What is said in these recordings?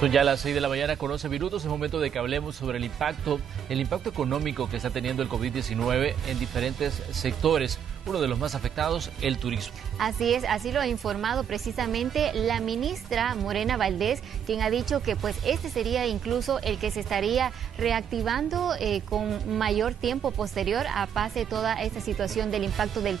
Son ya las 6 de la mañana con 11 minutos. Es momento de que hablemos sobre el impacto, el impacto económico que está teniendo el COVID-19 en diferentes sectores. Uno de los más afectados, el turismo. Así es, así lo ha informado precisamente la ministra Morena Valdés, quien ha dicho que pues este sería incluso el que se estaría reactivando eh, con mayor tiempo posterior a pase toda esta situación del impacto del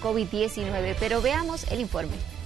COVID-19. Pero veamos el informe.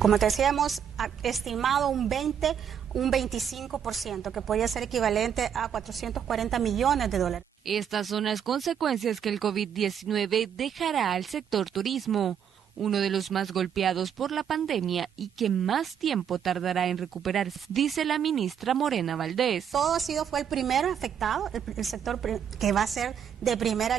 Como te decía, hemos estimado un 20, un 25%, que podría ser equivalente a 440 millones de dólares. Estas son las consecuencias que el COVID-19 dejará al sector turismo uno de los más golpeados por la pandemia y que más tiempo tardará en recuperarse, dice la ministra Morena Valdés. Todo ha sido, fue el primero afectado, el, sector que va a ser de primera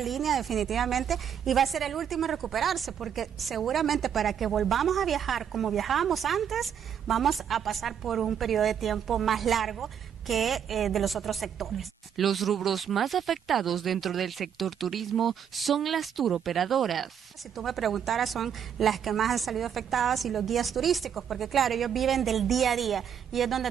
línea definitivamente y va a ser el último en recuperarse, porque seguramente para que volvamos a viajar como viajábamos antes, vamos a pasar por un periodo de tiempo más largo, que eh, de los otros sectores. Los rubros más afectados dentro del sector turismo son las turoperadoras. Si tú me preguntaras, son las que más han salido afectadas y los guías turísticos, porque claro, ellos viven del día a día y es donde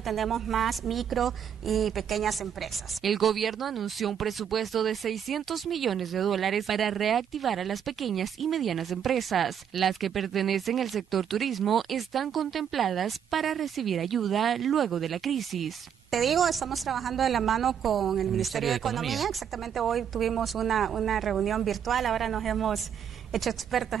tenemos más micro y pequeñas empresas. El gobierno anunció un presupuesto de 600 millones de dólares para reactivar a las pequeñas y medianas empresas. Las que pertenecen al sector turismo están contempladas para recibir ayuda luego de la crisis. Te digo, estamos trabajando de la mano con el Ministerio, de, Economía. Exactamente hoy tuvimos una, una reunión virtual, ahora nos hemos hecho expertos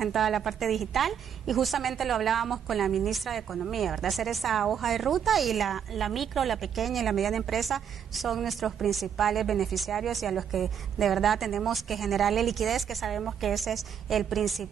en toda la parte digital y justamente lo hablábamos con la ministra de Economía, ¿verdad? Hacer esa hoja de ruta y la, la micro, la pequeña y la mediana empresa son nuestros principales beneficiarios y a los que de verdad tenemos que generarle liquidez, que sabemos que esa es el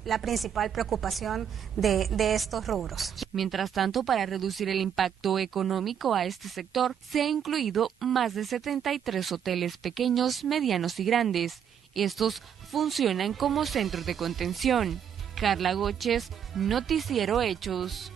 la principal preocupación de, de estos rubros. Mientras tanto, para reducir el impacto económico a este sector, se ha incluido más de 73 hoteles pequeños, medianos y grandes. Estos funcionan como centros de contención. Carla Goches, Noticiero Hechos.